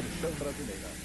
Versão brasileira.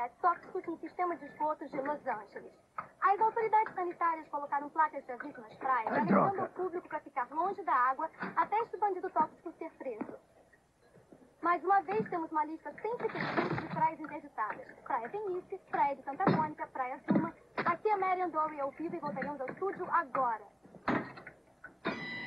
Materiais tóxicos no sistema de esgotos de Los Angeles. As autoridades sanitárias colocaram placas de aviso nas praias, alertando o público para ficar longe da água até este bandido tóxico ser preso. Mais uma vez, temos uma lista sempre crescente de praias interditadas. Praia Venice, Praia de Santa Mônica, Praia Zuma. Aqui é Marian Dory ao vivo e voltaremos ao estúdio agora.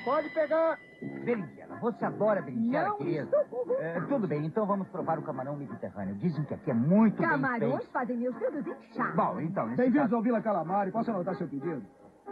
Pode pegar. Berinjela, você adora berinjela, Não querida? estou. É, tudo bem, então vamos provar o camarão mediterrâneo. Dizem que aqui é muito bem Camarões feito. fazem meus dedos inchar. Bom, então, Bem-vindos caso... ao Vila Calamari. Posso anotar seu pedido?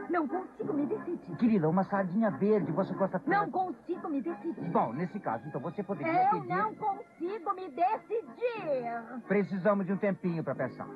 Não consigo me decidir. Querida, uma sardinha verde, você gosta tanto. Não consigo me decidir. Bom, nesse caso, então você poderia Eu pedir... não consigo me decidir. Precisamos de um tempinho para pensar.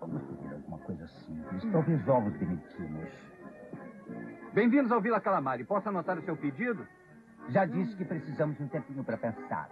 Vamos pedir alguma coisa simples. Talvez ovos beneditinos. Bem-vindos ao Vila Calamari. Posso anotar o seu pedido? Já disse que precisamos de um tempinho para pensar.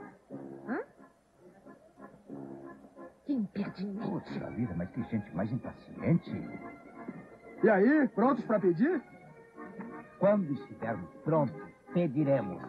Que impedimento. Puxa vida, mas que gente mais impaciente. E aí, prontos para pedir? Quando estivermos prontos, pediremos.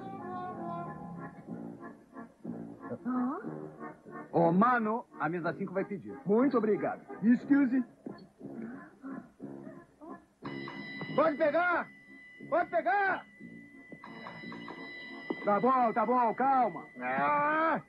Ô, Mano, a mesa 5 vai pedir. Muito obrigado. Excuse. Pode pegar! Pode pegar! Tá bom, tá bom, calma. Ah!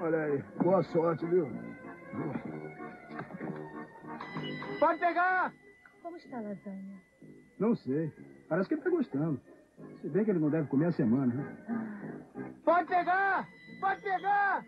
Olha aí, boa sorte, viu? Pode pegar! Como está a lasanha? Não sei. Parece que ele tá gostando. Se bem que ele não deve comer a semana, né? Pode pegar! Pode pegar!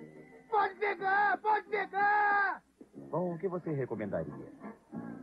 Pode pegar! Pode pegar! Bom, o que você recomendaria?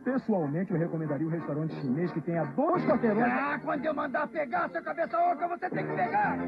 Pessoalmente, eu recomendaria o restaurante chinês que tenha dois quarteirões. Ah, quando eu mandar pegar sua cabeça oca, você tem que pegar!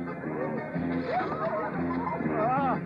Ah,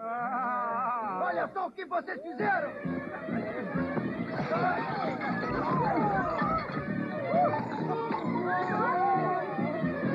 ah. Olha só o que vocês fizeram!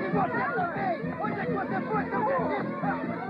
E você também! Onde é que você foi, seu Você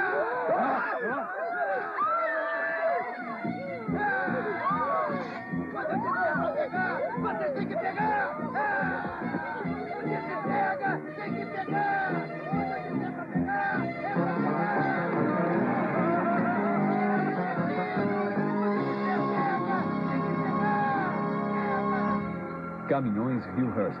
Caminhões Hillhurst.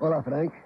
Olá, Frank.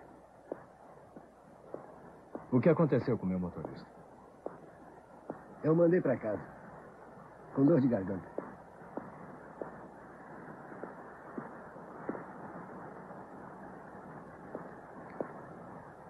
O que aconteceu com o meu motorista? Eu mandei pra casa. Com dor de garganta.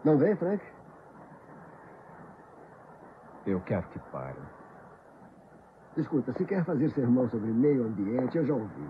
Não vem, Frank? Eu quero que pare. Escuta, se quer fazer sermão sobre meio ambiente, eu já ouvi.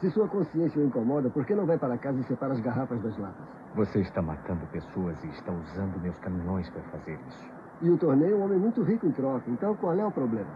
Se sua consciência o incomoda, por que não vai para casa e separa as garrafas das latas? Você está matando pessoas e está usando meus caminhões para fazer isso. E o tornei um homem muito rico em troca, então qual é o problema?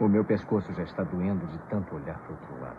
O meu pescoço já está doendo de tanto olhar para o outro lado.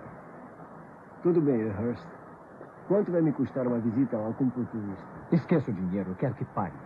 Tudo bem, Hurst. Quanto vai me custar uma visita ao acupunturista? Esqueça o dinheiro, eu quero que pague.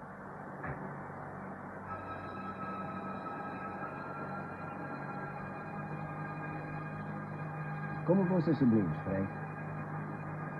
Como vão seus sobrinhos, Frank?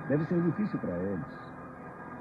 Deve ser difícil para eles.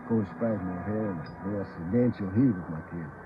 Com os pais morrendo num acidente horrível como aquele.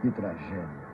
Que tragédia.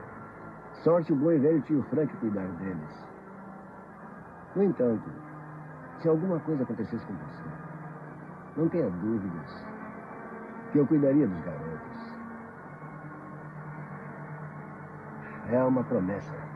Sorte o bom e velho tio Frank cuidar deles. No entanto, se alguma coisa acontecesse com você, não tenha dúvidas que eu cuidaria dos garotos. É uma promessa.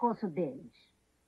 Pescoço deles.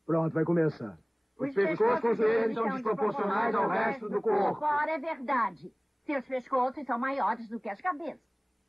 Pronto, vai começar. Os pescoços deles são desproporcionais ao resto do corpo. Ora, é verdade. Seus pescoços são maiores do que as cabeças.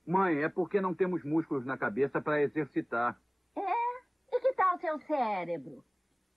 Mãe, é porque não temos músculos na cabeça para exercitar. É? E que tal seu cérebro?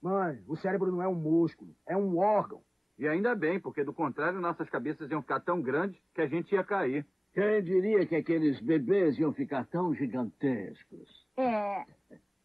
Mãe, o cérebro não é um músculo, é um órgão. E ainda bem, porque do contrário, nossas cabeças iam ficar tão grandes que a gente ia cair. Quem diria que aqueles bebês iam ficar tão gigantescos? É.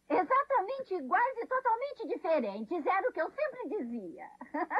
Exatamente iguais e totalmente diferentes. Era o que eu sempre dizia.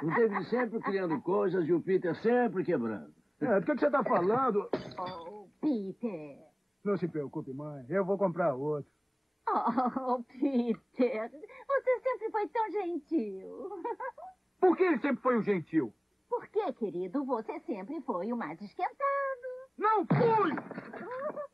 O David sempre criando coisas e o Peter sempre quebrando. É, do que, que você está falando? Oh, Peter. Não se preocupe, mãe. Eu vou comprar outro. Oh, Peter. Você sempre foi tão gentil. Por que ele sempre foi o gentil? Por que, querido? Você sempre foi o mais esquentado. Não fui!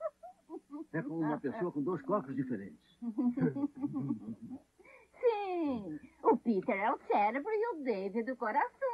É como uma pessoa com dois corpos diferentes. Sim, o Peter é o cérebro e o David o coração.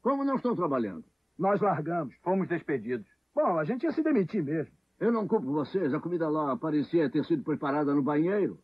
Como não estão trabalhando? Nós largamos. Fomos despedidos. Bom, a gente ia se demitir mesmo. Eu não culpo vocês. A comida lá parecia ter sido preparada no banheiro.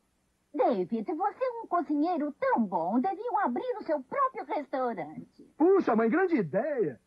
David, você é um cozinheiro tão bom. Deviam abrir o seu próprio restaurante. Puxa, mãe, grande ideia.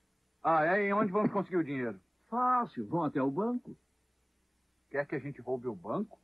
Ah, é? E onde vamos conseguir o dinheiro? Fácil. Vão até o banco. Quer que a gente roube o banco?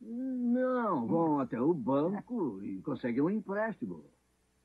Não, vão até o banco e conseguem um empréstimo.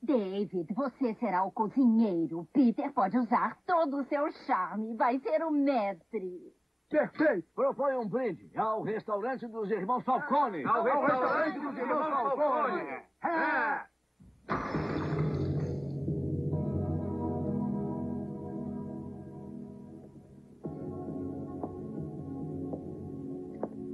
David, você será o cozinheiro. Peter pode usar todo o seu charme. Vai ser o mestre. Perfeito. Propõe um brinde ao restaurante dos irmãos Falcone. Ao restaurante dos irmãos Falcone. É.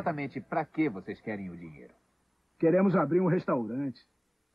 Exatamente para que vocês querem o dinheiro? Queremos abrir um restaurante.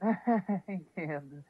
Entendo.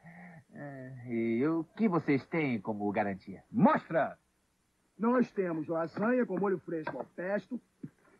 É, E o que vocês têm como garantia? Mostra! Nós temos lasanha com molho fresco ao pesto,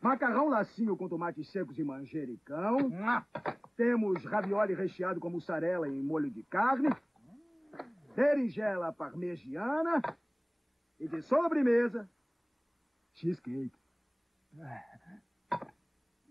macarrão lacinho com tomates secos e manjericão, temos ravioli recheado com mussarela e molho de carne, berinjela parmegiana e de sobremesa, cheesecake.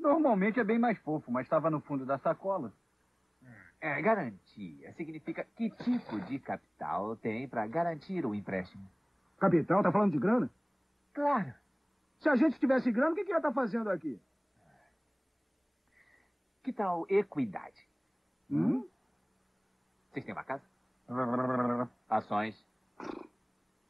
Normalmente é bem mais fofo, mas estava no fundo da sacola. É, garantia significa que tipo de capital tem para garantir o empréstimo. Capital, tá falando de grana? Claro. Se a gente tivesse grana, o que, que ia estar fazendo aqui? Que tal equidade? Hum? Vocês têm uma casa? Ações.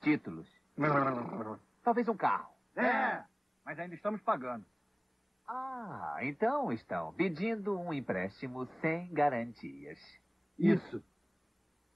Títulos. Talvez um carro. É, mas ainda estamos pagando. Ah, então estão pedindo um empréstimo sem garantias. Isso.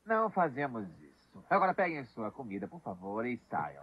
Não fazemos isso. Agora peguem sua comida, por favor, e saiam.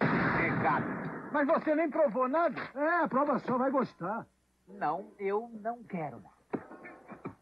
Recado. Mas você nem provou nada. É, prova só, vai gostar. Não, eu não quero nada.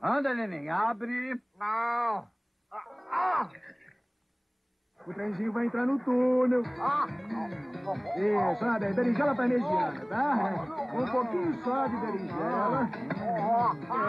Anda, neném, abre. Não! Ah, ah, O trenzinho vai entrar no túnel. ah. Isso, olha bem, berinjela parmegiana, tá? Um pouquinho só de berinjela.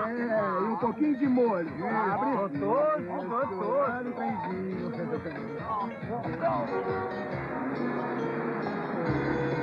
É, e um pouquinho de molho. Abre. Gostoso, gostoso. Olha o trenzinho.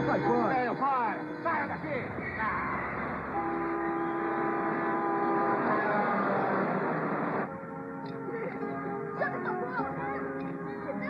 Vai fora. Venham fora! Saiam daqui!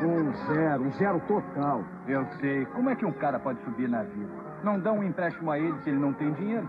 Um zero, um zero total. Eu sei. Como é que um cara pode subir na vida? Não dão um empréstimo a ele se ele não tem dinheiro.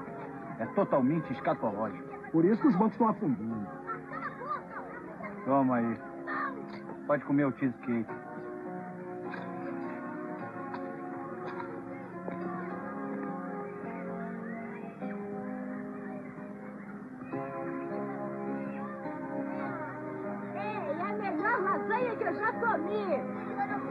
É totalmente escatológico. Por isso que os bancos estão afundando. Toma aí. Pode comer o cheesecake.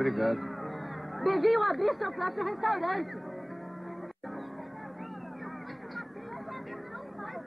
Obrigado. Deviam abrir seu próprio restaurante.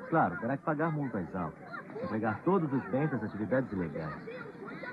Claro, terá que pagar multas altas. Entregar todos os bens das atividades ilegais.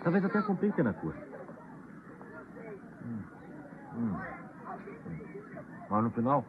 Talvez até cumprir pena curta. Hum, hum, hum. Mas no final,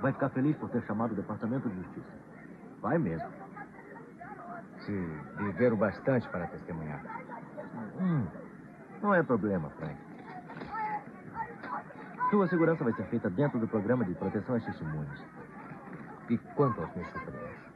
vai ficar feliz por ter chamado o Departamento de Justiça. Vai mesmo. Se viver o bastante para testemunhar. Hum, não é problema, Frank. Sua segurança vai ser feita dentro do programa de proteção às testemunhas. E quanto aos meus sobrinhos?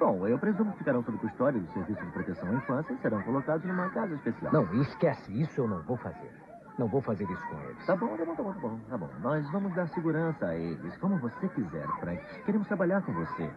Bom, eu presumo que ficarão sob custódia do Serviço de Proteção à Infância e serão colocados numa casa especial. Não, esquece. Isso eu não vou fazer. Não vou fazer isso com eles. Tá bom, tá bom, tá bom, tá bom, tá bom. Nós vamos dar segurança a eles, como você quiser, Frank. Queremos trabalhar com você.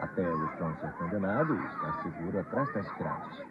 Até o Strong ser condenado e estar seguro atrás das grades.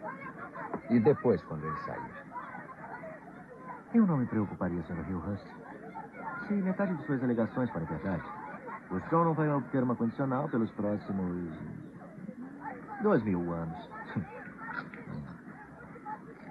E depois, quando ele sair? Eu não me preocuparia, Sr. Hillhurst. Se metade de suas alegações forem verdade, o Strong não vai obter uma condicional pelos próximos... dois mil anos.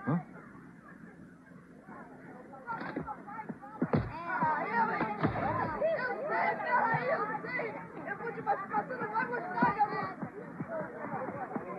Hã?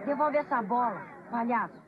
Devolve essa bola, palhaço.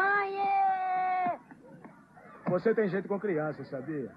Mãe! Você tem jeito com criança, sabia?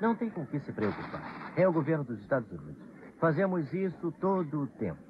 Não tem com que se preocupar. É o governo dos Estados Unidos. Fazemos isso todo o tempo.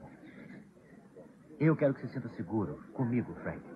Eu quero que se sinta seguro comigo, Frank.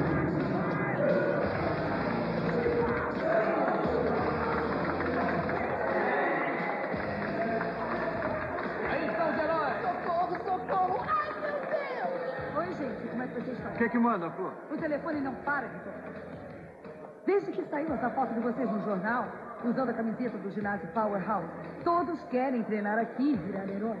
Desde que saiu essa foto de vocês no jornal, usando a camiseta do ginásio Powerhouse, todos querem treinar aqui e virar heróis.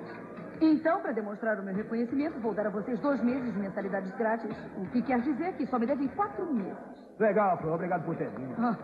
Então, para demonstrar o meu reconhecimento, vou dar a vocês dois meses de mensalidades grátis. O que quer dizer que só me devem quatro meses. Legal, Flor. Obrigado por ter vindo. Ah,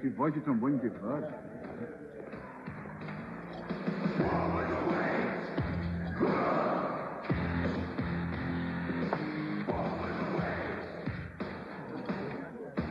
Que voz de trombone de voz.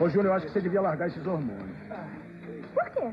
Ô, Júnior, eu acho que você devia largar esses hormônios. Por quê?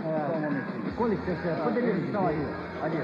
Só um momentinho. Com licença, poderia me Estão aí. Ali.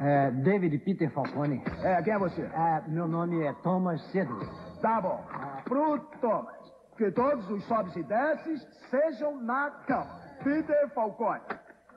É, David Peter Falcone. É, quem é você? É, meu nome é Thomas Sedley. Tá bom. Pro Thomas. Que todos os sobes e desces sejam na cama. Peter Falcone.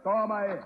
Toma aí.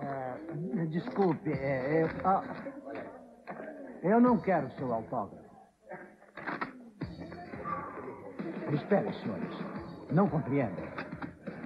É, desculpe, é, eu, ah, eu não quero seu autógrafo. Espere, senhores. Não compreendem.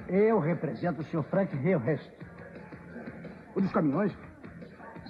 Eu represento o Sr. Frank Hillhurst. O dos caminhões?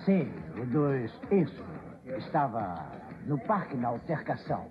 Sim, o dos... Isso. Estava no parque na altercação.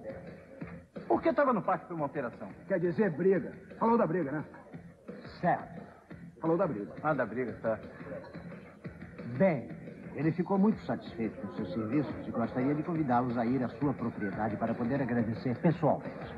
Por que estava no parque para uma operação? Quer dizer briga. Falou da briga, né? Certo. Falou da briga. Ah, da briga, tá. Bem, ele ficou muito satisfeito com seus serviços e gostaria de convidá-los a ir à sua propriedade para poder agradecer pessoalmente.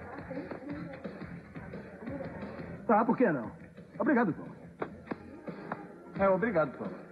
Tá, por que não? Obrigado, Thomas. É, obrigado, Tom.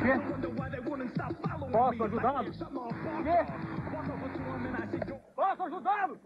I said, "Yo, Posso ajudá-lo?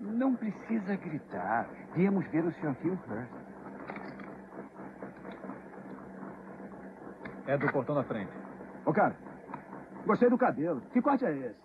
Não precisa gritar. Viemos ver o Sr. Hillhurst. É do portão da frente. Ô, cara, gostei do cabelo. Que corte é esse?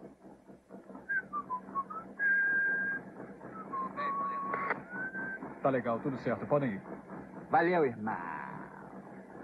Tá legal, tudo certo. Podem ir. Valeu, irmão.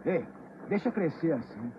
Ei, deixa crescer assim.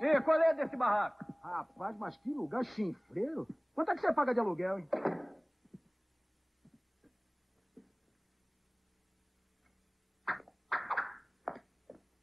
É? E qual é desse barraco? Rapaz, mas que lugar chinfreiro. Quanto é que você paga de aluguel, hein?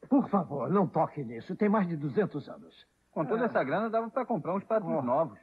Por favor, não toque nisso. Tem mais de 200 anos. Com toda essa grana, dava para comprar uns pratos novos.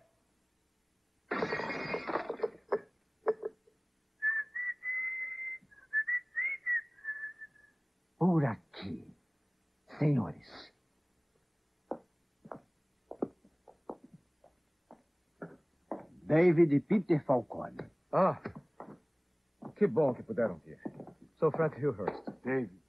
Por aqui. Senhores, David e Peter Falcone. Ah, que bom que puderam vir. Sou Frank Hillhurst. David.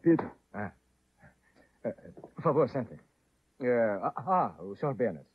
Peter. Ah. Por favor, sentem. É, ah, ah, o Sr. Bennett.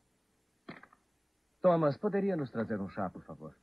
Thomas, poderia nos trazer um chá, por favor?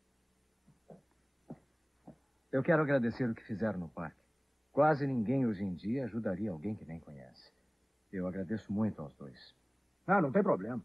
Eu quero agradecer o que fizeram no parque. Quase ninguém hoje em dia ajudaria alguém que nem conhece. Eu agradeço muito aos dois. Ah, não tem problema.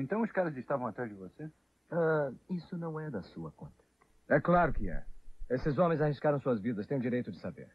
Então os caras estavam atrás de você? Ah, isso não é da sua conta. É claro que é. Esses homens arriscaram suas vidas, têm o direito de saber.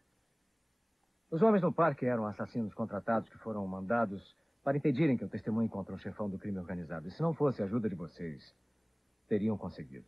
Os homens no parque eram assassinos contratados que foram mandados para impedirem que eu testemunhe contra um chefão do crime organizado. E se não fosse a ajuda de vocês, teriam conseguido.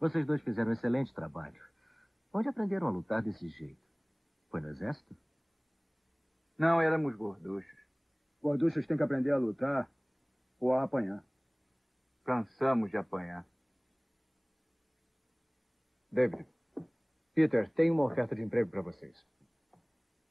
Vocês dois fizeram um excelente trabalho. Onde aprenderam a lutar desse jeito? Foi no exército? Não, éramos gorduchos. Gorduchos têm que aprender a lutar ou a apanhar. Cansamos de apanhar. David, Peter, tem uma oferta de emprego para vocês.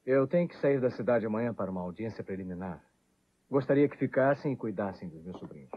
Eu tenho que sair da cidade amanhã para uma audiência preliminar. Gostaria que ficassem e cuidassem dos meus sobrinhos.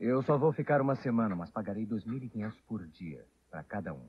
Eu só vou ficar uma semana, mas pagarei 2.500 por dia para cada um.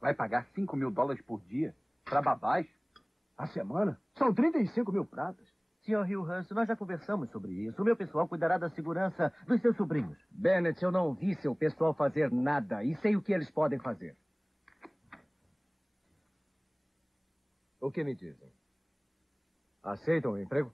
Vai pagar 5 mil dólares por dia? Para babás? A semana? São 35 mil pratas. Sr. Hillhurst, nós já conversamos sobre isso. O meu pessoal cuidará da segurança dos seus sobrinhos. Bennett, eu não vi seu pessoal fazer nada e sei o que eles podem fazer. O que me dizem? Aceitam o emprego?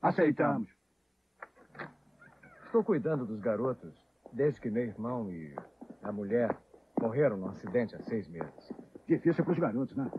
Aceitamos. Estou cuidando dos garotos desde que meu irmão e a mulher morreram num acidente há seis meses. Difícil para os garotos, né?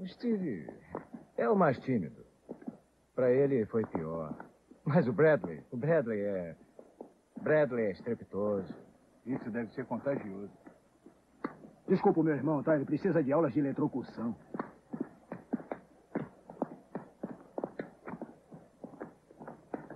O Steve é o mais tímido. Para ele foi pior. Mas o Bradley, o Bradley é. Bradley é estrepitoso. Isso deve ser contagioso. Desculpa o meu irmão, tá? Ele precisa de aulas de eletrocução.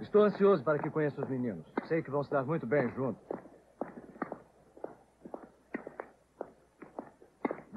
Estou ansioso para que conheça os meninos. Sei que vão se dar muito bem juntos.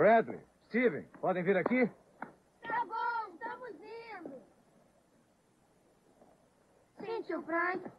Bradley, Steven, podem vir aqui? Tá bom, estamos indo. Sim, tio Frank.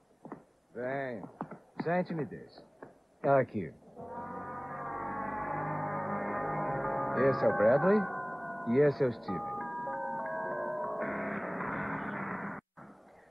Vem, sem timidez. Aqui. Esse é o Bradley e esse é o Steven.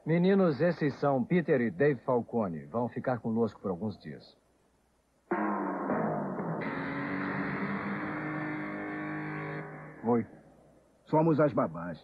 Meninos, esses são Peter e Dave Falcone. Vão ficar conosco por alguns dias. Somos as babás.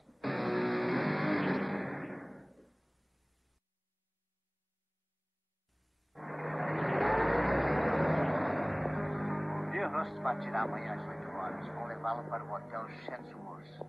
Hillhurst partirá amanhã às 8 horas. Vão levá-lo para o hotel Chatsworth.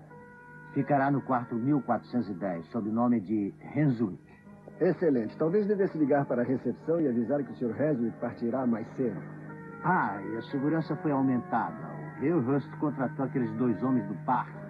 Ficará no quarto 1410, sob o nome de Henswick. Excelente. Talvez devesse ligar para a recepção e avisar que o Sr. Heswick partirá mais cedo. Ah, e a segurança foi aumentada. O Hillhurst contratou aqueles dois homens do parque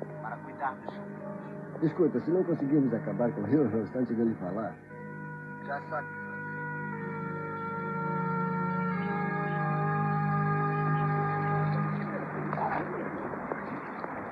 sobrinhos. Escuta, se não conseguirmos acabar com o Hillhurst antes dele falar, Já sabe.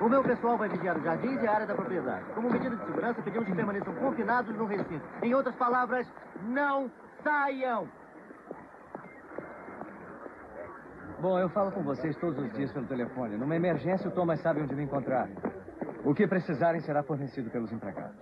O meu pessoal vai vigiar os jardins e a área da propriedade. Como medida de segurança, pedimos que permaneçam confinados no recinto. Em outras palavras, não saiam! Bom, eu falo com vocês todos os dias pelo telefone. Numa emergência, o Thomas sabe onde me encontrar. O que precisarem será fornecido pelos empregados.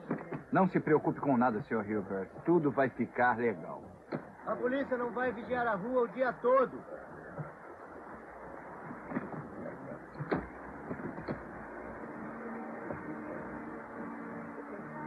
Não se preocupe com nada, Sr. Hilbert. Tudo vai ficar legal. A polícia não vai vigiar a rua o dia todo.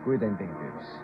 Cuidem bem deles.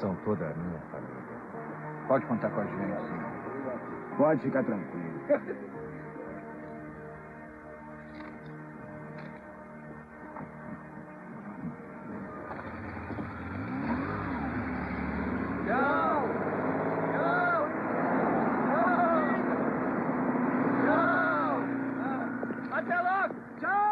São toda a minha família. Pode contar com a gente. Pode ficar tranquilo.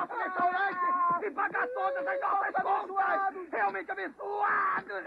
nosso restaurante e pagar todas as nossas contas! Realmente abençoados!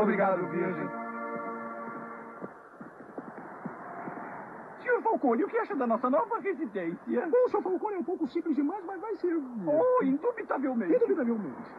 Obrigado, Virgem. Senhor Falcone, o que acha da nossa nova residência? O Sr. Falcone é um pouco simples demais, mas vai ser. Oh, indubitavelmente. Indubitavelmente.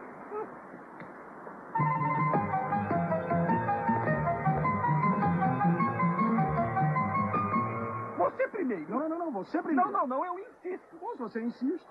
Você primeiro. Não, não, não, não, você primeiro. Não, não, não, eu insisto. Bom, se você insiste.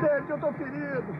David, eu tô ferido.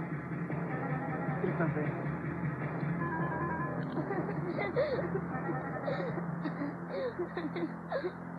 Eu também.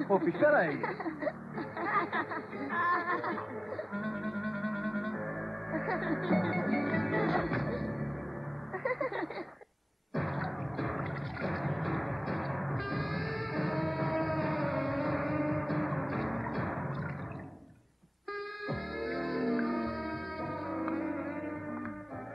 Opa, espera aí.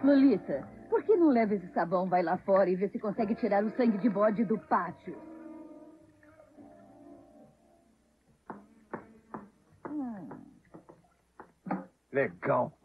Lolita, por que não leva esse sabão, vai lá fora e vê se consegue tirar o sangue de bode do pátio? Legal.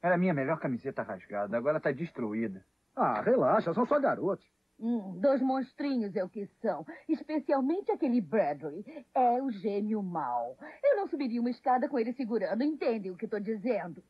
Era a minha melhor camiseta rasgada, agora tá destruída. Ah, relaxa, são só garotos. Hum, dois monstrinhos é o que são. Especialmente aquele Bradley. É o gênio mau. Eu não subiria uma escada com ele segurando, entende o que estou dizendo?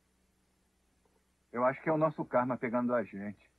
Eu acho que é o nosso karma pegando a gente.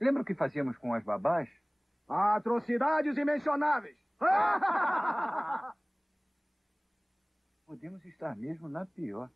Lembra o que fazíamos com as babás? Atrocidades imensionáveis. Podemos estar mesmo na pior.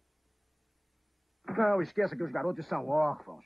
Não esqueça que os garotos são órfãos.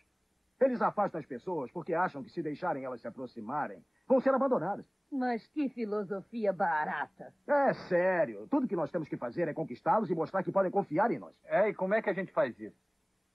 Eles afastam as pessoas porque acham que se deixarem elas se aproximarem, vão ser abandonadas. Mas que filosofia barata. É sério. Tudo que nós temos que fazer é conquistá-los e mostrar que podem confiar em nós. É, e como é que a gente faz isso?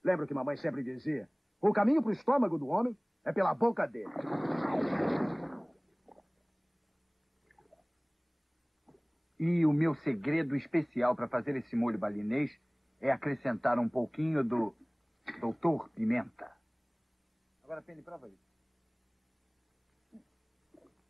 Lembra o que mamãe sempre dizia? O caminho para o estômago do homem é pela boca dele. E o meu segredo especial para fazer esse molho balinês é acrescentar um pouquinho do Doutor Pimenta. Agora, Penny, prova isso.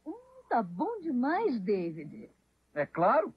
Hum, tá bom demais, David. É claro.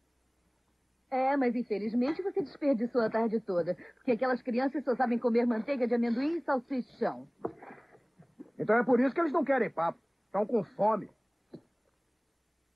É, mas infelizmente você desperdiçou a tarde toda. Porque aquelas crianças só sabem comer manteiga de amendoim e salsichão. Então é por isso que eles não querem papo. Estão com fome.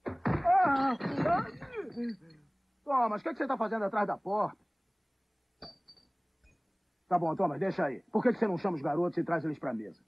Ah, ah. Thomas, o que, é que você está fazendo atrás da porta? Tá bom, Thomas, deixa aí. Por que, que você não chama os garotos e traz eles para a mesa?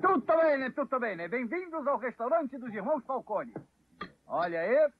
Tutto bene, tutto bene. Bem-vindos ao restaurante dos irmãos Falcone. Olha aí.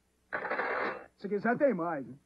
Se quiser, tem mais. hein?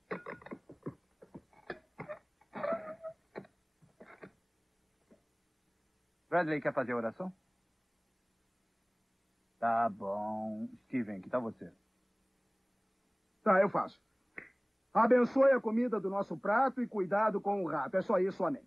Bradley quer fazer a oração? Tá bom. Steven, que tal você? Tá, eu faço. Abençoe a comida do nosso prato e cuidado com o rato. É só isso, amém.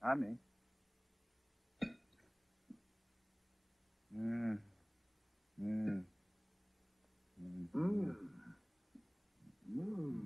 Amém. Hum. Hum. Hum. Hum. Hum.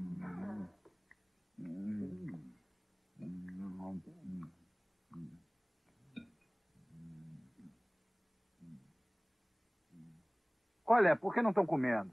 Olha, por que não estão comendo?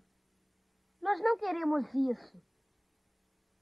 Nós não queremos isso.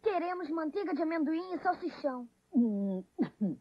Queremos manteiga de amendoim e salsichão.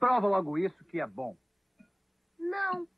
Prova logo isso que é bom. Não,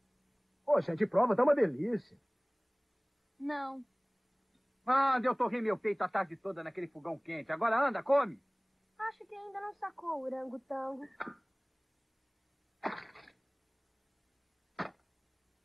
Poxa, a gente prova, tá uma delícia. não. Ah, eu torrei meu peito a tarde toda naquele fogão quente. Agora anda, come. Acho que ainda não sacou o orangotango.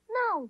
Não.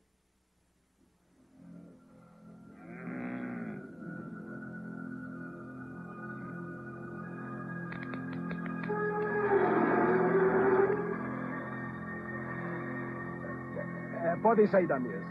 Podem sair da mesa.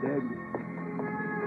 David.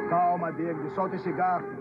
Calma, David. Solta esse garfo.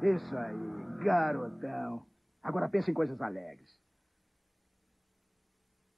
Isso aí, garotão. Agora pense em coisas alegres.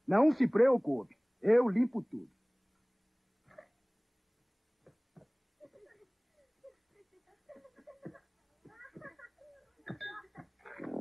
Não se preocupe, eu limpo tudo.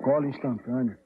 Cola instantâneo.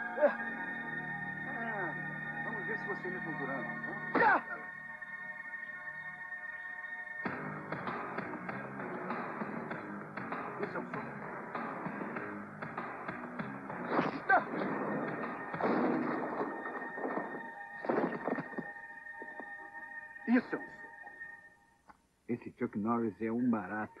Norris é um barato.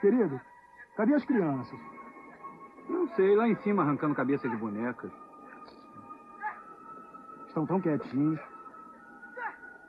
Querido, cadê as crianças? Não sei, lá em cima arrancando cabeça de bonecas. Estão tão quietinhos.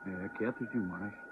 É, quietos demais.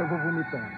Que eu vou vomitar.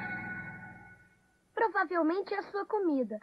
Provavelmente é a sua comida.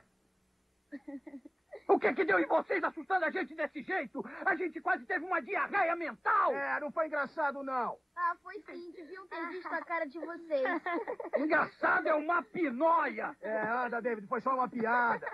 O que que deu em vocês assustando a gente desse jeito? A gente quase teve uma diarreia mental. É, não foi engraçado, não. Ah, foi sim. Deviam ter visto a cara de vocês. Engraçado é uma pinóia. É, anda, David, foi só uma piada.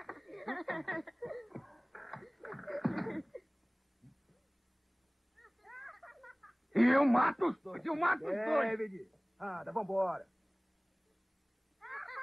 E eu mato os dois, eu mato os dois. David, anda, vambora.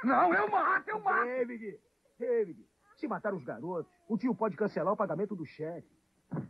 Não, eu mato, eu mato. David, David, se matar os garotos, o tio pode cancelar o pagamento do cheque. Dá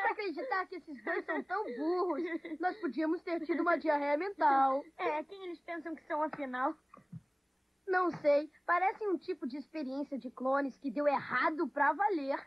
pra acreditar que esses dois são tão burros. Nós podíamos ter tido uma diarreia mental. É, quem eles pensam que são, afinal? Não sei. Parece um tipo de experiência de clones que deu errado pra valer.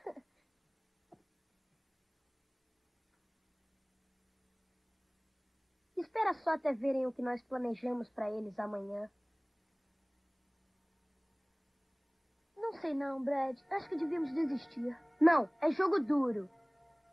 Espera só até verem o que nós planejamos pra eles amanhã. Não sei não, Brad. Acho que devíamos desistir. Não, é jogo duro.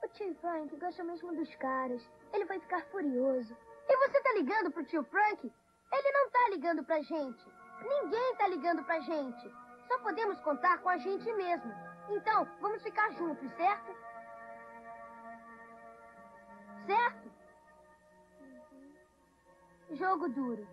O tio Frank gosta mesmo dos caras. Ele vai ficar furioso. E você tá ligando pro tio Frank? Ele não tá ligando pra gente. Ninguém tá ligando pra gente. Só podemos contar com a gente mesmo. Então, vamos ficar juntos, certo? Certo? Jogo duro.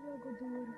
Jogo duro.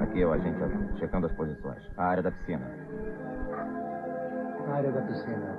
Aqui é o agente checando as posições. A área da piscina. Na área da piscina.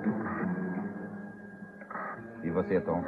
E você, Tom?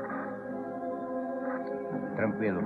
Tranquilo.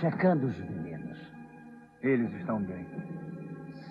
Checando os meninos. Eles estão bem.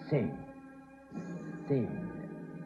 Sim. Sim.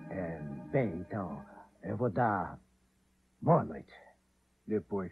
É, bem, então, eu vou dar boa noite. Depois.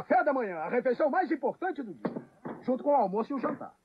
Café da manhã, a refeição mais importante do dia. Junto com o almoço e o jantar.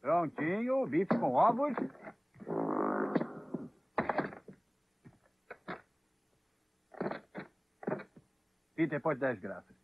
Prontinho, bife com ovos. Peter pode dar as graças.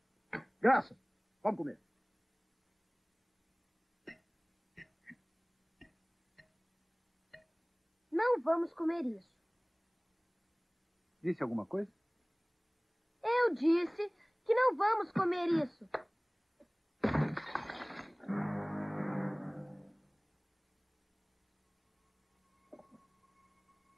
Graça, vamos comer. Não vamos comer isso. Disse alguma coisa? Eu disse vamos comer isso.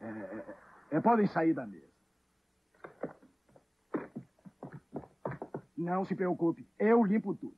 É, é, é, podem sair da mesa. Não se preocupe, eu limpo tudo.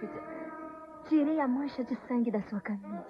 David, tirei a mancha de sangue da sua camisa.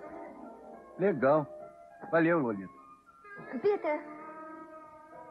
Legal. Valeu, Lolita. Peter.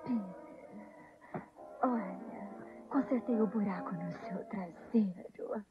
Peter. Olha, consertei o buraco no seu traseiro.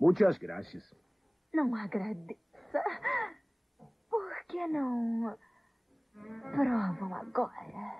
Muitas graças. Não agradeça. Por que não provam agora?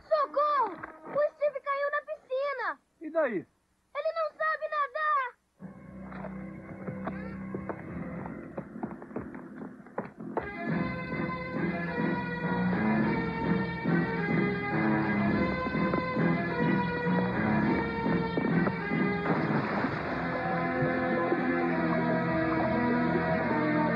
Socorro! O Steve caiu na piscina! E daí?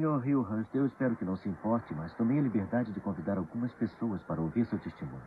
Senhor Hillhurst, eu espero que não se importe, mas tomei a liberdade de convidar algumas pessoas para ouvir seu testemunho.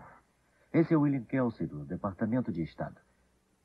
Esse é William Kelsey, do Departamento de Estado.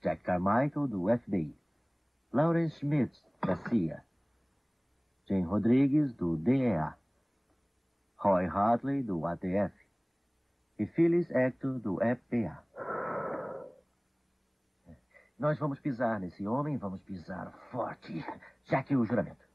Jack Carmichael, do FBI. Lawrence Schmidt, da CIA. Jane Rodrigues, do DEA. Roy Hartley, do ATF. E Phyllis Hector, do EPA. Nós vamos pisar nesse homem, vamos pisar forte. Jack, o juramento.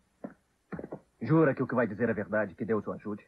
Jura que o que vai dizer é verdade, que Deus o ajude?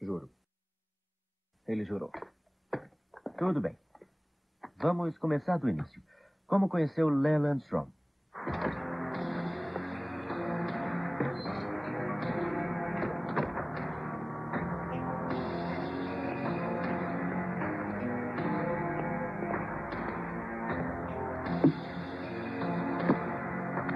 Juro. Ele jurou. Tudo bem. Vamos começar do início. Como conheceu Leland Strom?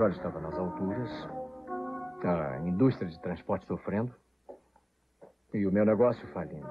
Petróleo estava nas alturas, a indústria de transporte sofrendo e o meu negócio falindo.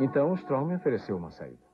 Então Strom me ofereceu uma saída.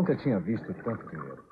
Nunca tinha visto tanto dinheiro.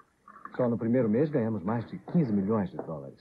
Só no primeiro mês ganhamos mais de 15 milhões de dólares.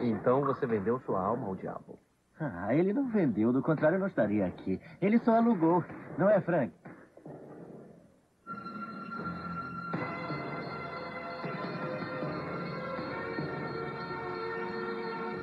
Então você vendeu sua alma ao diabo. Ah, ele não vendeu, do contrário, eu não estaria aqui. Ele só alugou. Não é, Frank?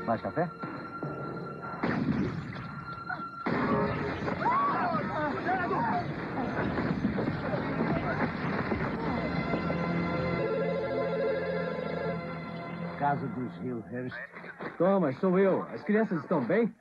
Mais café? Casa dos Hillhurst. Thomas, sou eu. As crianças estão bem?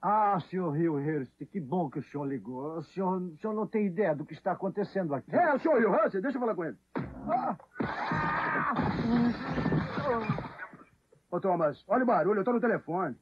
Ah, senhor Hillhurst, que bom que o senhor ligou. O senhor, o senhor não tem ideia do que está acontecendo aqui. É, o senhor Johansen, deixa eu falar com ele. Ô, Thomas, olha o barulho, eu tô no telefone.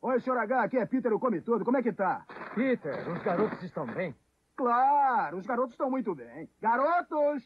Oi, senhor H, aqui é Peter, o come todo. Como é que tá? Peter, os garotos estão bem? Claro, os garotos estão muito bem. Garotos!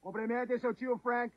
Cumprimentem seu tio Frank.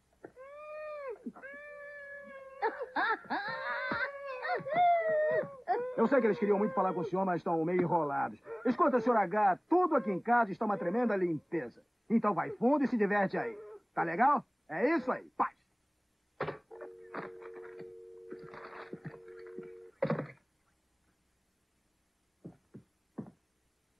Eu sei que eles queriam muito falar com o senhor, mas estão meio enrolados. Escuta, senhor H, tudo aqui em casa está uma tremenda limpeza. Então vai fundo e se diverte aí. Tá legal? É isso aí. Paz.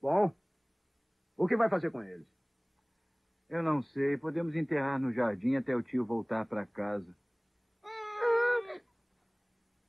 Bom, o que vai fazer com eles? Eu não sei. Podemos enterrar no jardim até o tio voltar para casa.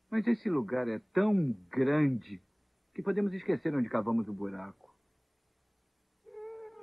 Mas esse lugar é tão grande que podemos esquecer onde cavamos o buraco.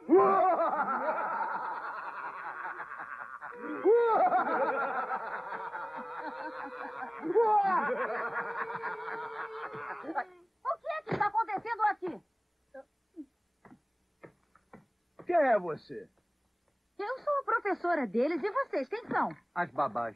O que é que está acontecendo aqui? Quem é você? Eu sou a professora deles e vocês, quem são? As babás.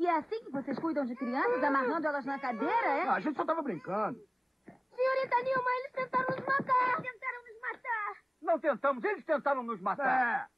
E é assim que vocês cuidam de crianças, amarrando elas na cadeira, é? Ah, a gente só tava brincando. Senhorita Nilma, eles tentaram nos matar. Tentaram nos matar. Não tentamos, eles tentaram nos matar.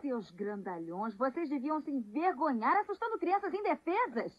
Seus grandalhões, vocês deviam se envergonhar assustando crianças indefesas.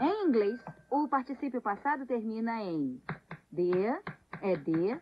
Em inglês, o particípio passado termina em D é D,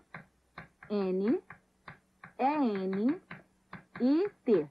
N é N e T.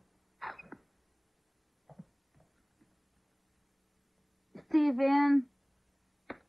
Steven,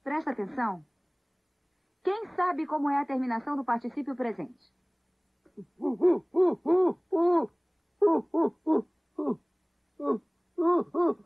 presta atenção. Quem sabe como é a terminação do particípio presente?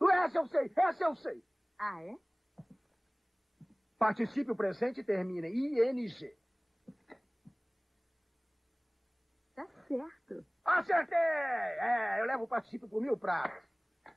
Essa eu sei, essa eu sei. Ah, é? Particípio presente termina em ING. Tá certo. Acertei! É, eu levo o particípio por mil pratos.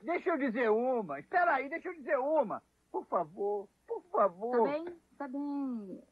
Deixa eu dizer uma. Espera aí, deixa eu dizer uma. Por favor, por Tá favor. bem? Tá bem.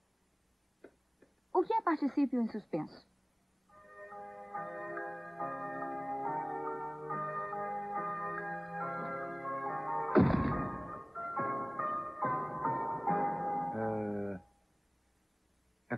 O que é particípio em suspenso?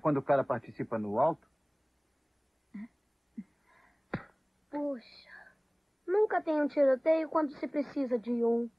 Quando o cara participa no alto? Puxa, nunca tem um tiroteio quando se precisa de um.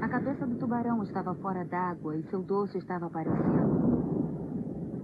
A cabeça do tubarão estava fora d'água e seu dorso estava aparecendo.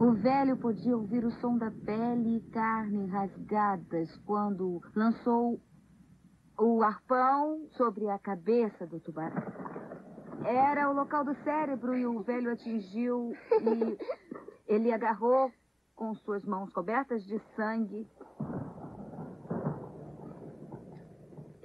O velho podia ouvir o som da pele e carne rasgadas quando lançou o arpão sobre a cabeça do tubarão. Era o local do cérebro e o velho atingiu e ele agarrou com suas mãos cobertas de sangue.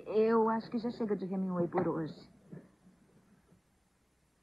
Eu acho que já chega de Hemingway por hoje.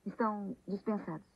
Estão dispensados.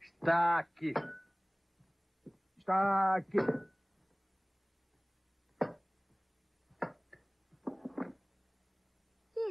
Está aqui. Está aqui.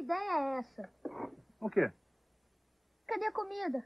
Ideia é essa? O quê? Cadê a comida?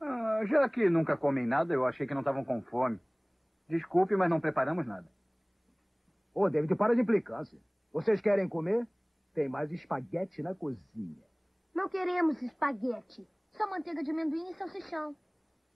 Ah, já que nunca comem nada, eu achei que não estavam com fome. Desculpe, mas não preparamos nada. Ô, David, para de implicância. Vocês querem comer? Tem mais espaguete na cozinha. Não queremos espaguete. Só manteiga de amendoim e salsichão.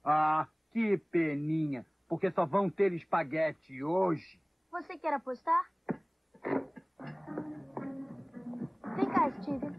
Ah, que peninha. Porque só vão ter espaguete hoje. Você quer apostar? Vem cá, Steven.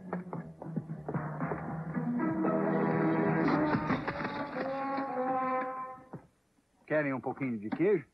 Querem um pouquinho de queijo?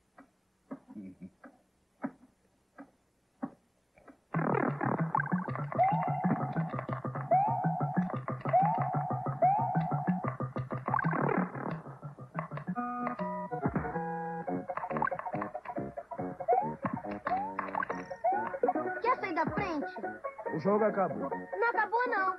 Quer sair da frente? O jogo acabou. Não acabou, não.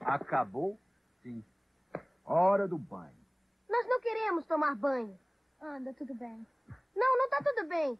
Acabou? Sim. Hora do banho. Nós não queremos tomar banho. Anda, tudo bem. Não, não tá tudo bem.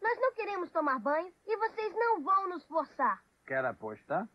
Nós não queremos tomar banho e vocês não vão nos forçar. Quer apostar?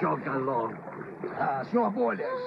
Joga logo. Ah, senhor Bolhas.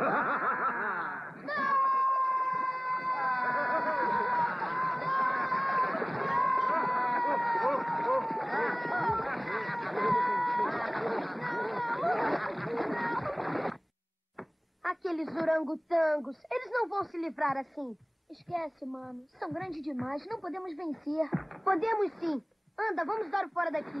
Aqueles orangotangos, eles não vão se livrar assim. Esquece, mano. São grandes demais. Não podemos vencer. Podemos sim. Anda, vamos dar o fora daqui.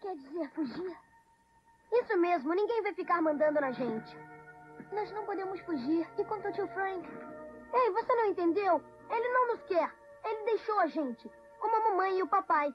Quer dizer, fugir? Isso mesmo, ninguém vai ficar mandando na gente. Nós não podemos fugir. E quanto ao tio Frank? Ei, você não entendeu? Ele não nos quer. Ele deixou a gente, como a mamãe e o papai.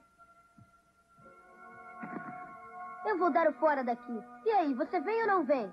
Eu vou dar o fora daqui. E aí, você vem ou não vem?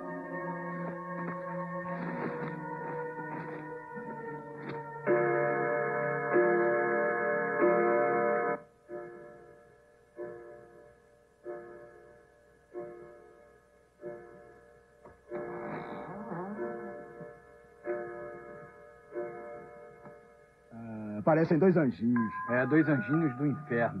Parecem dois anjinhos. É, dois anjinhos do inferno.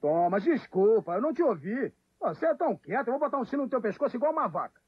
Thomas, desculpa, eu não te ouvi. Você é tão quieto, eu vou botar um sino no teu pescoço igual uma vaca.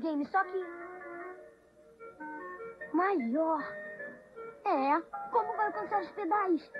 Videogame, só que. maior. É? Como vai alcançar os pedais?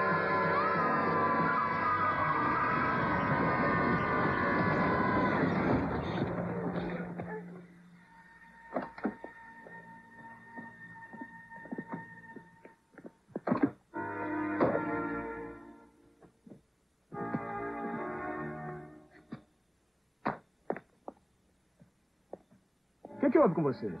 Houve com vocês?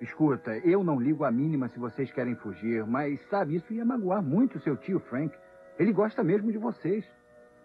Escuta, eu não ligo a mínima se vocês querem fugir, mas sabe, isso ia magoar muito o seu tio Frank. Ele gosta mesmo de vocês.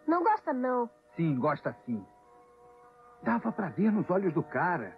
Não gosta, não. Sim, gosta sim. Dava pra ver nos olhos do cara.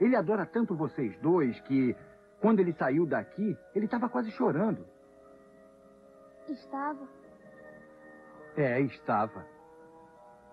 Ele adora tanto vocês dois que, quando ele saiu daqui, ele estava quase chorando. Estava. É, estava.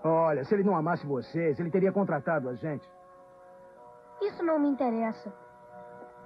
Olha, se ele não amasse vocês, ele teria contratado a gente. Isso não me interessa.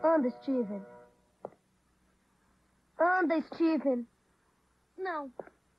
Anda, Steven. Anda, Steven. Não.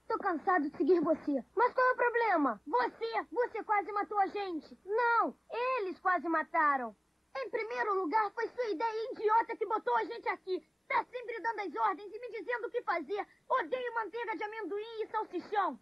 Tô cansado de seguir você. Mas qual é o problema? Você! Você quase matou a gente. Não! Eles quase mataram. Em primeiro lugar, foi sua ideia idiota que botou a gente aqui. Tá sempre dando as ordens e me dizendo o que fazer. Odeio manteiga de amendoim e salsichão.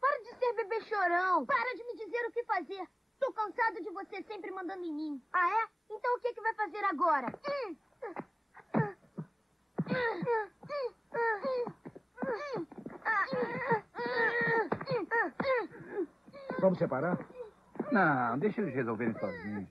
Para de ser bebê chorão. Para de me dizer o que fazer. Tô cansado de você sempre mandando em mim. Ah, é? Então o que, que vai fazer agora? Hum. Vamos separar? Não, deixa eles resolverem sozinhos.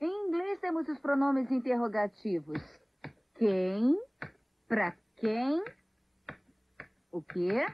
Em inglês temos os pronomes interrogativos. Quem? Pra quem? O quê?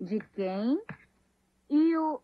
De quem? E o.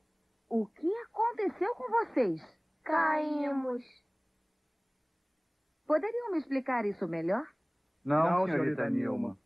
O que aconteceu com vocês? Caímos. Poderiam me explicar isso melhor? Não, Não, senhorita senhorita Nilma.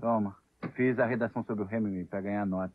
Toma. Fiz a redação sobre o Hemingway para ganhar nota.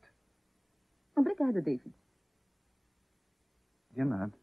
Obrigada, David. De nada.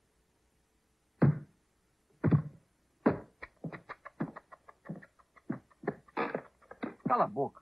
Cala a boca.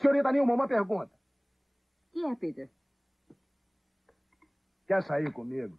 Senhorita Nilma, uma pergunta. E é, Peter? Quer sair comigo?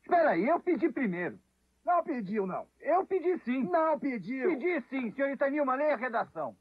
Espera aí, eu pedi primeiro. Não pediu, não. Eu pedi sim. Não pediu. Pedi sim. Senhorita Nilma, leia a redação.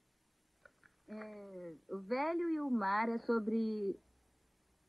É, o velho e o mar é sobre.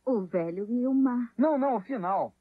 O velho e o mar. Não, não, o final.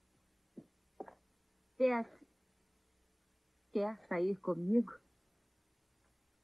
Quer. Quer sair comigo?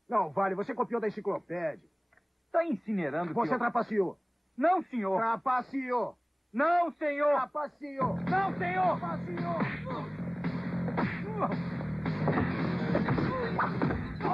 Não, vale, você copiou da enciclopédia. Está incinerando Você eu... trapaceou. Não, senhor. Trapaceou. Não, senhor. Trapaceou. Não, senhor. Trapaceou.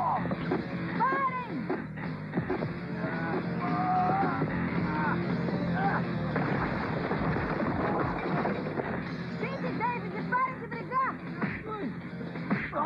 Cindy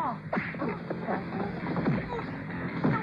Não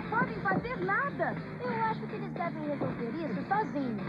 podem fazer nada. Eu acho que eles devem resolver isso sozinhos.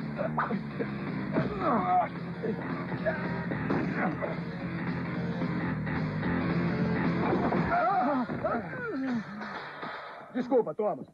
Desculpa, Thomas.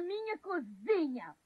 Minha cozinha.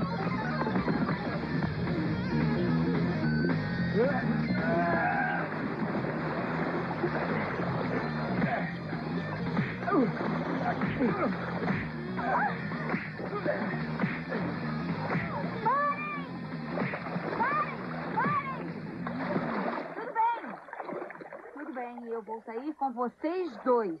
Vocês dois.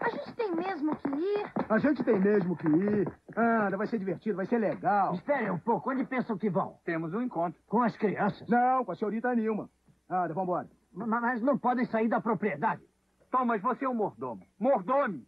A gente tem mesmo que ir. A gente tem mesmo que ir. Anda, vai ser divertido, vai ser legal. Esperem um pouco. Onde pensam que vão? Temos um encontro. Com as crianças? Não, com a senhorita Nilma. Anda, vambora. Ma- Mas não podem sair da propriedade. Thomas, você é um mordomo. Mordomo!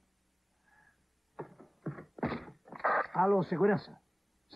Alô, segurança.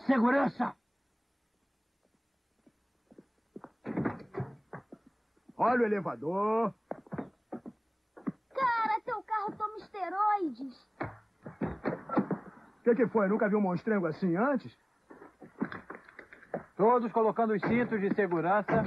Segurança! Olha o elevador. Cara, teu carro toma esteroides. O que, que foi? Nunca viu um monstrengo assim antes? Todos colocando os cintos de segurança.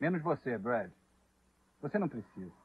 Menos você, Brad. Você não precisa.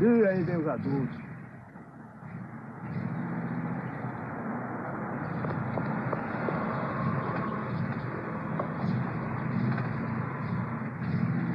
E aí vem os adultos.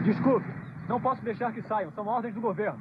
Desculpe, não posso deixar que saiam. São ordens do governo.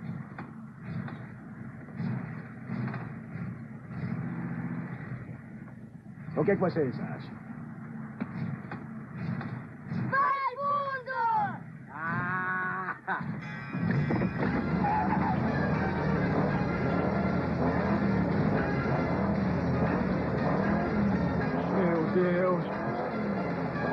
O que, é que vocês acham?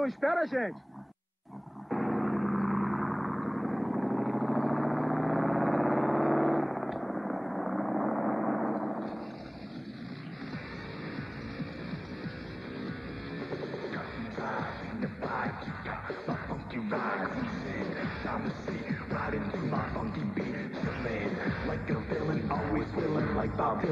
Não espera a gente.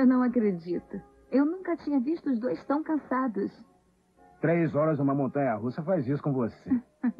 Eu não acredito. Eu nunca tinha visto os dois tão cansados. Três horas uma montanha russa faz isso com você.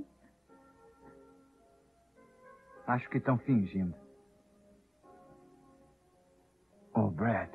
Acho que estão fingindo. Oh, Brad.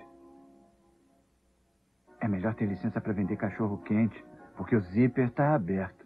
É melhor ter licença para vender cachorro quente, porque o zíper está aberto.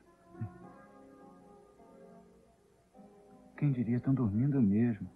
Quem diria, estão dormindo mesmo.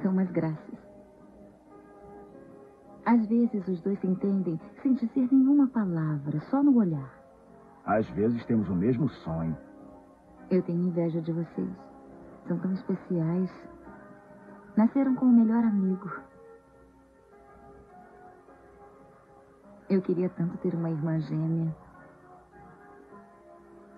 São umas graças. Às vezes os dois se entendem sem dizer nenhuma palavra, só no olhar. Às vezes temos o mesmo sonho. Eu tenho inveja de vocês. São tão especiais. Nasceram com o melhor amigo. Eu queria tanto ter uma irmã gêmea.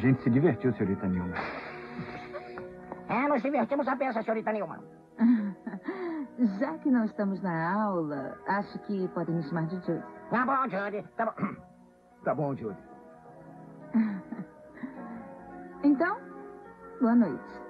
Gente se divertiu, senhorita Nilma. É, nos divertimos a peça, senhorita Nilman. Já que não estamos na aula, acho que podem me chamar de Judy. Tá bom, Judy. Tá bom. Tá bom, Judy. Então, boa noite.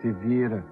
Se vira.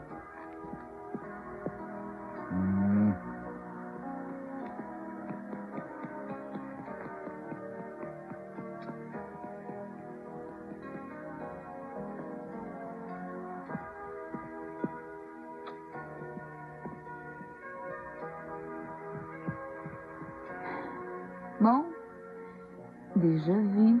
Déjà vu.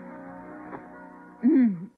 Hum.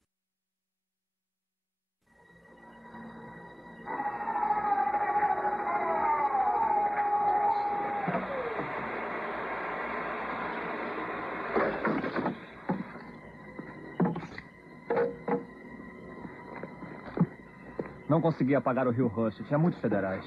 Não consegui apagar o Rio Rush. Tinha muitos federais.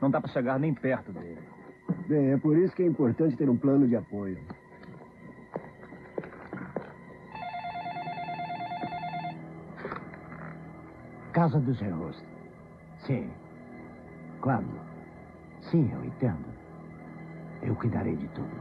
Não dá para chegar nem perto dele. Bem, é por isso que é importante ter um plano de apoio. Casa dos Erros. Sim. Quando? Sim, eu entendo. Eu cuidarei de tudo.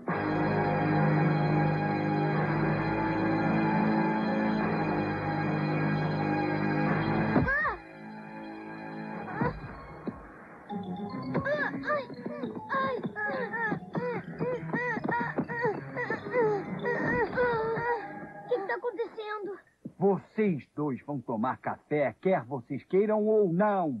Café, quer vocês queiram ou não.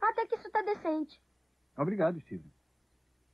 Até que isso tá decente. Obrigado, Steven.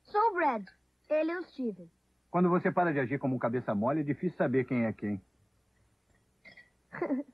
Sou o Brad. Ele é o Steven. Quando você para de agir como um cabeça mole, é difícil saber quem é quem.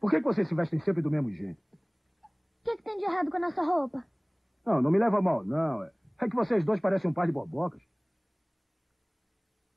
Por que, que vocês se vestem sempre do mesmo jeito? O que, que tem de errado com a nossa roupa? Não, não me leva a mal, não. É é que vocês dois parecem um par de bobocas.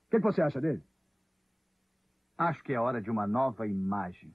O que, que você acha dele? Acho que é hora de uma nova imagem.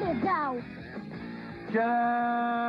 Legal. Tcharam!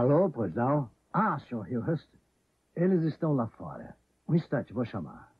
Alô, pois não? Ah, Sr. Hillhurst. Eles estão lá fora. Um instante, vou chamar.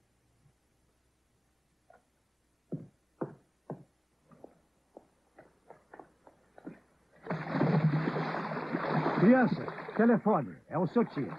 Criança, telefone. É o seu tio.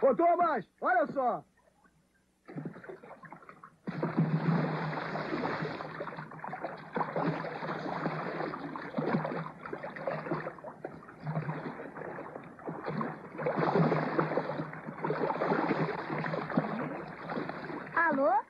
Ô, Thomas, olha só.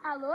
Alô?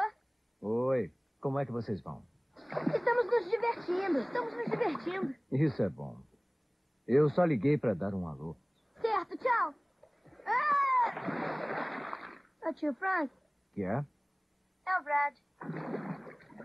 Oi, como é que vocês vão? Estamos nos divertindo. Estamos nos divertindo. Isso é bom. Eu só liguei para dar um alô. Certo, tchau. Ah! Ô, tio Frank, Que é? é o Brad.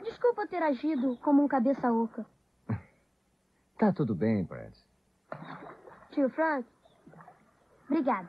Desculpa ter agido como um cabeça oca. Tá tudo bem, Brad. Tio Frank, obrigado.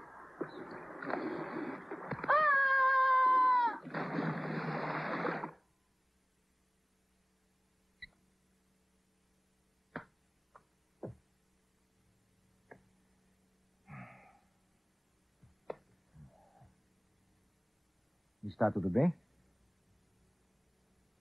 Está tudo bem?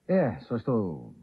É, só estou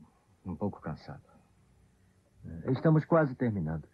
um pouco cansado. É, Estamos quase terminando.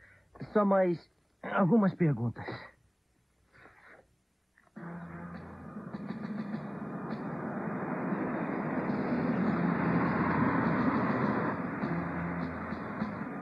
Só mais algumas perguntas.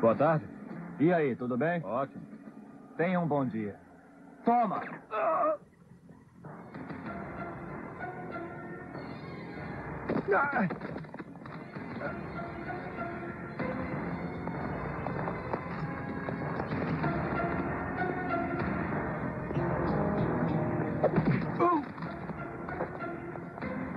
Boa tarde. E aí, tudo bem? Ótimo. Tenha um bom dia. Toma! Ah! God. Uh.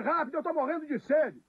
Rápido, eu tô morrendo de sede.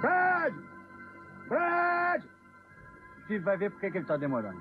Fred! Fred! Steve vai ver por que ele está demorando.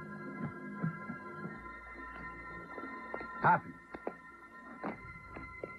Rápido.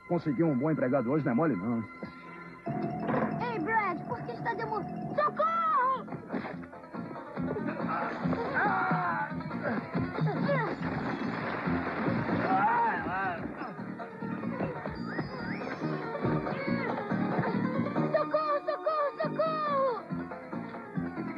Conseguir um bom empregado hoje não é mole, não.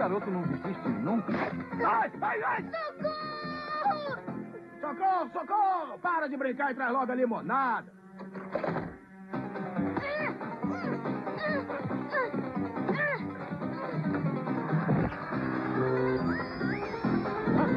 Garoto não desiste nunca. Ai, ai, ai! Socorro! Socorro, socorro! Para de brincar e traz logo a limonada.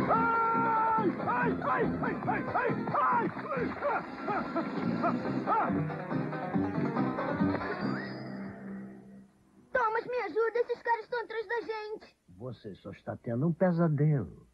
Ai, ai, ai, ai, ai, ai, ai! Thomas, me ajuda, esses caras estão atrás da gente. Você só está tendo um pesadelo.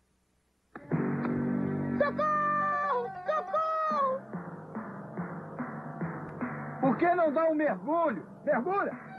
Socorro! Socorro! Por que não dá um mergulho? Mergulha!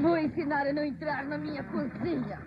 Vou ensinar a não entrar na minha cozinha.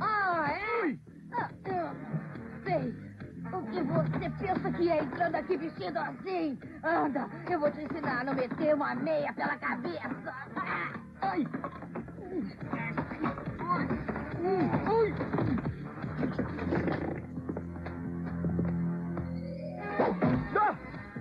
Ah, é? Ah, eu sei. O que você pensa que é entrando aqui vestido assim? Anda, eu vou te ensinar a não meter uma meia pela cabeça. Ah, ai. Ah,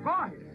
Corre!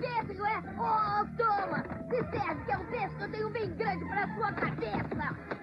Pêssego, é? Oh, toma! Se serve que é um pêssego que eu tenho bem grande pra sua cabeça.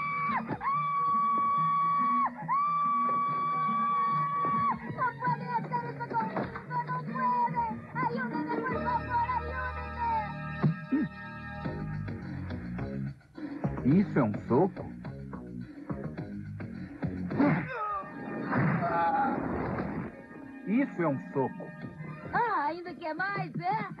Mais, é?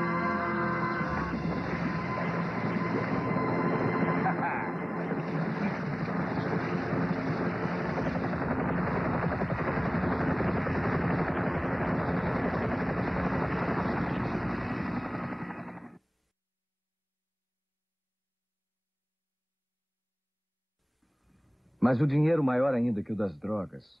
Mas o dinheiro maior ainda que o das drogas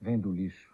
vem do lixo.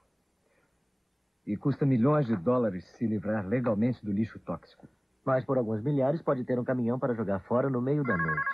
E custa milhões de dólares se livrar legalmente do lixo tóxico. Mas por alguns milhares pode ter um caminhão para jogar fora no meio da noite.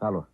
Alô?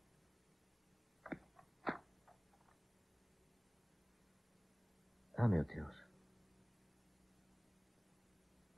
Ah, meu Deus.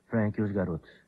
Frank e os garotos.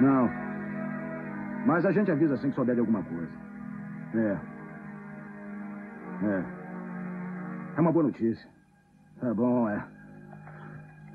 Não. Mas a gente avisa assim que souber de alguma coisa. É. É. É uma boa notícia. É bom, é.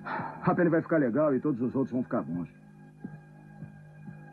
A Penny vai ficar legal e todos os outros vão ficar bons.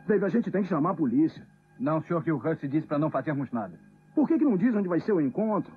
Dave, a gente tem que chamar a polícia. Não, senhor, que o Russ disse para não fazermos nada. Por que, que não diz onde vai ser o encontro?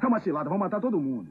É uma cilada, vão matar todo mundo.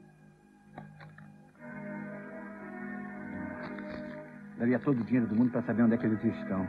Daria todo o dinheiro do mundo para saber onde é que eles estão.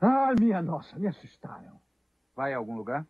Ah, minha nossa, me assustaram. Vai a algum lugar?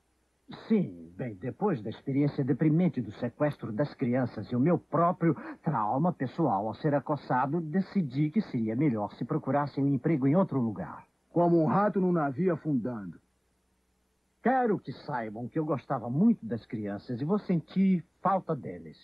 Sim, bem, depois da experiência deprimente do sequestro das crianças e o meu próprio trauma pessoal ao ser acossado, decidi que seria melhor se procurassem um emprego em outro lugar. Como um rato num navio afundando. Quero que saibam que eu gostava muito das crianças e vou sentir falta deles.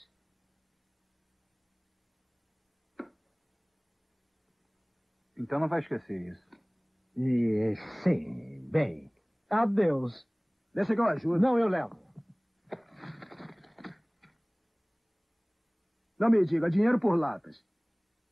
Então não vai esquecer isso. E sim, bem. Adeus. Deixa que eu ajudo. Não, eu levo. Não me diga, dinheiro por latas.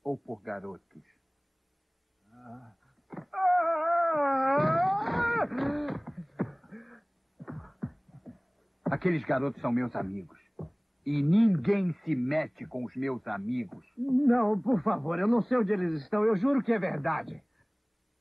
Ou por garotos. Aqueles garotos são meus amigos. E ninguém se mete com os meus amigos. Não, por favor, eu não sei onde eles estão. Eu juro que é verdade.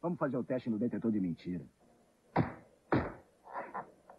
Vamos fazer o teste no detetor de mentira.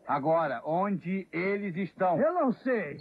Agora, onde eles estão? Eu não sei.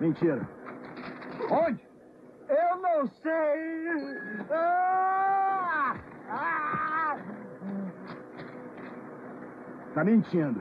Mentira. Onde? Eu não sei! Ah! Ah! Tá mentindo.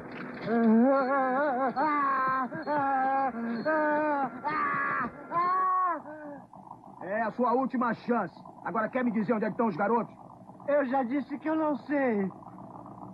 É a sua última chance. Agora quer me dizer onde é que estão os garotos? Eu já disse que eu não sei.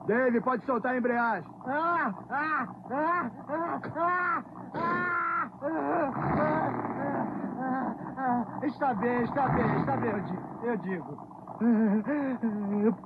Dave, pode soltar a embreagem. Está bem, está bem, está bem, eu digo.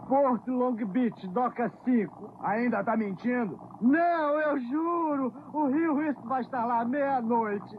Porto Long Beach, Doca 5. Ainda tá mentindo? Não, eu juro. O Rio Risco vai estar lá meia-noite.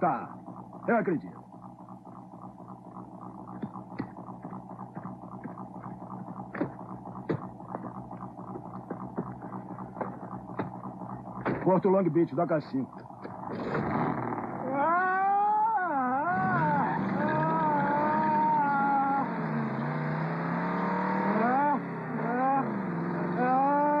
Tá, eu acredito. Porto Long Beach, Doca 5.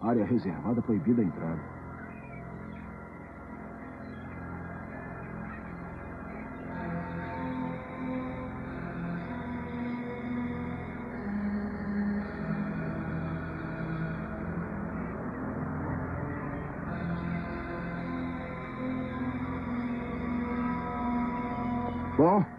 Área reservada proibida a entrada.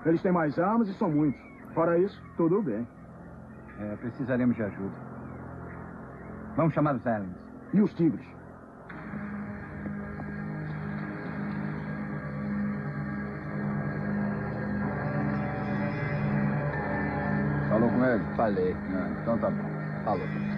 Eles têm mais armas e são muitos. Fora isso, tudo bem. É, precisaremos de ajuda. Vamos chamar os aliens. E os tigres? Falou com ele? Falei. Ah, então tá bom. Falou.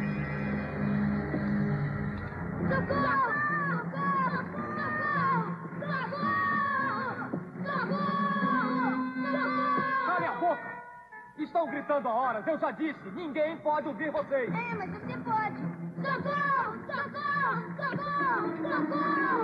Gritando há horas, eu já disse. Ninguém pode ouvir vocês. É, mas você pode. Socorro! Socorro! Socorro! Socorro!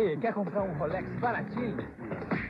Aí, quer comprar um Rolex baratinho?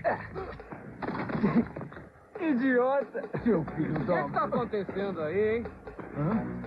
É. Idiota! Seu filho O que é que tá acontecendo aí, hein? É.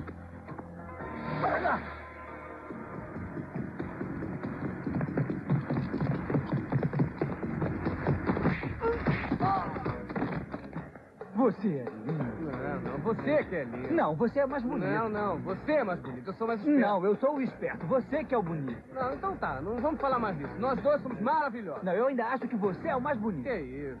que é lindo. Não, você é mais bonito. Não, não, você é mais bonito, eu sou mais esperto. Não, eu sou o esperto. Você que é o bonito. Não, então tá, não vamos falar mais disso. Nós dois somos maravilhosos. Não, eu ainda acho que você é o mais bonito. Que isso?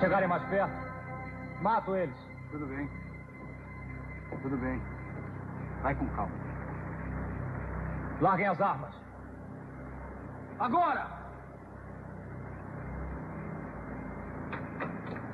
Chegarem mais perto, mato eles. Tudo bem. Tudo bem. Vai com calma. Larguem as armas. Agora!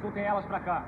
Soltem elas pra cá.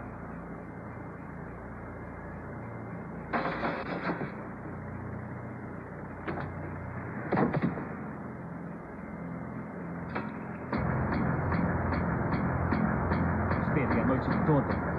Esperei a noite toda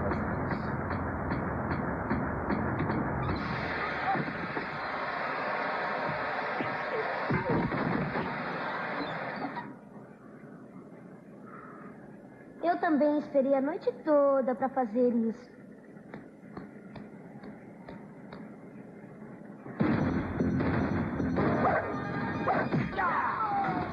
esperei a noite toda pra fazer isso.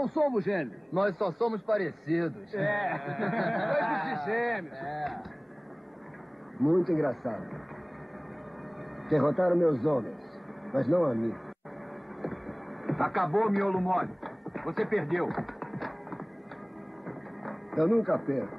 Não, somos gêmeos. Nós só somos parecidos. É. Coisas de gêmeos. É. Muito engraçado. Derrotaram meus homens, mas não a mim. Acabou, miolo mole. Você perdeu. Eu nunca perco.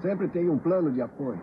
Sempre tenho um plano de apoio.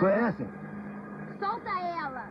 Conhecem? Solta ela.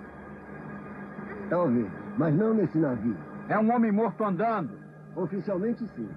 Talvez, mas não nesse navio. É um homem morto andando. Oficialmente, sim.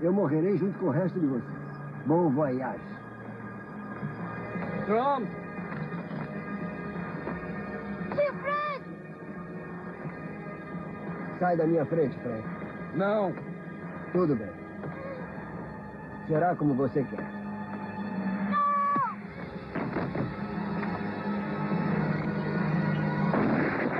Eu morrerei junto com o resto de vocês. Bom voyage. Pronto. Tio Fred! Sai da minha frente, Frank. Não. Tudo bem. Será como você quer.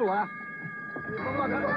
Hora de pular. Vamos lá, garoto.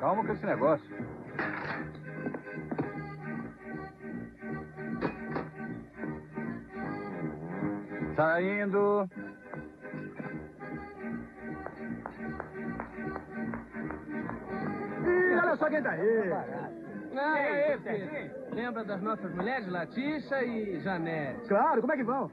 Calma com esse negócio. Saindo. Ih, olha só quem tá aí. Ah, é, filho. Lembra das nossas mulheres, Latixa e Janete? Claro, como é que vão?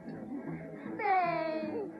Bem.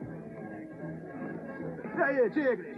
E aí, tigres?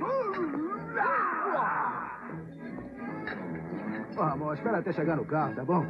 Vamos, espera até chegar no carro, tá bom?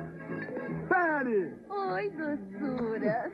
Penny! Oi, doçura.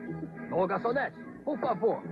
Ô, garçonete, por favor.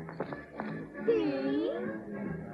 Sim.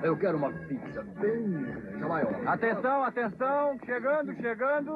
Eu quero uma pizza bem a maior. Atenção, atenção. Chegando, chegando.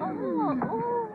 Oh, oh.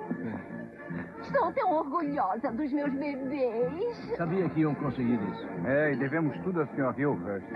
Estou tão orgulhosa dos meus bebês. Sabia que iam conseguir isso. É, e devemos tudo ao Sr. Hilhurst.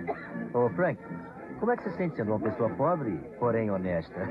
Ô, Frank, como é que você se sente sendo uma pessoa pobre, porém honesta?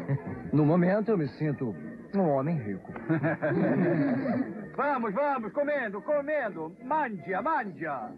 No momento, eu me sinto um homem rico. vamos, vamos, comendo, comendo. Mandia, mandia.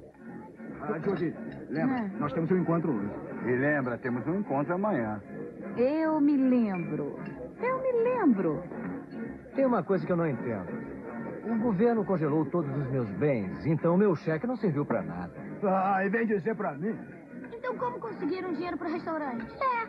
Ah, Georgie, lembra, nós temos um encontro hoje. E lembra, temos um encontro amanhã. Eu me lembro. Eu me lembro. Tem uma coisa que eu não entendo. O governo congelou todos os meus bens, então meu cheque não serviu pra nada. Ah, e vem dizer pra mim. Então como conseguiram dinheiro pro restaurante? É.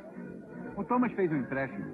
O Thomas fez um empréstimo.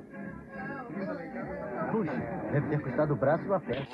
Puxa, deve ter custado o braço e a perna.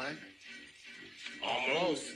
Almost.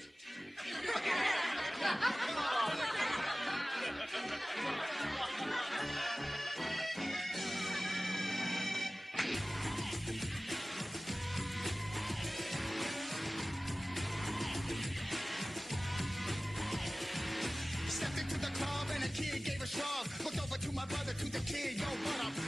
Stepped into the club and a kid gave a shrug. Looked over to my brother, to the kid, yo, what up?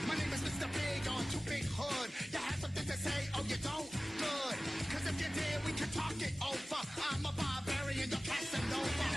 I'm a barbarian, you're Casanova.